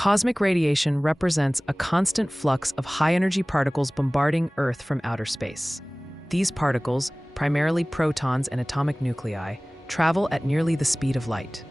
Cosmic radiation represents a constant flux of high-energy particles bombarding Earth from outer space. These particles, primarily protons and atomic nuclei, travel at nearly the speed of light.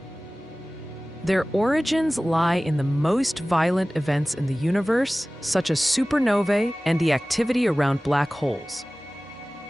Their origins lie in the most violent events in the universe, such as supernovae and the activity around black holes.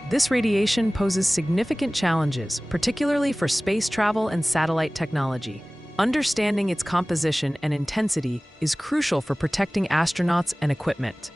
This radiation poses significant challenges, particularly for space travel and satellite technology. Understanding its composition and intensity is crucial for protecting astronauts and equipment.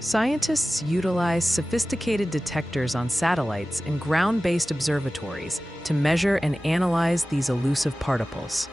Scientists utilize sophisticated detectors on satellites and ground-based observatories to measure and analyze these elusive particles.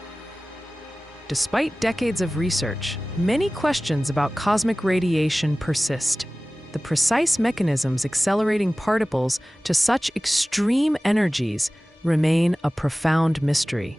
Despite decades of research, many questions about cosmic radiation persist. The precise mechanisms accelerating particles to such extreme energies remain a profound mystery.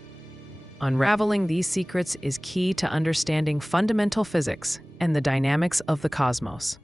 Unraveling these secrets is key to understanding fundamental physics and the dynamics of the cosmos.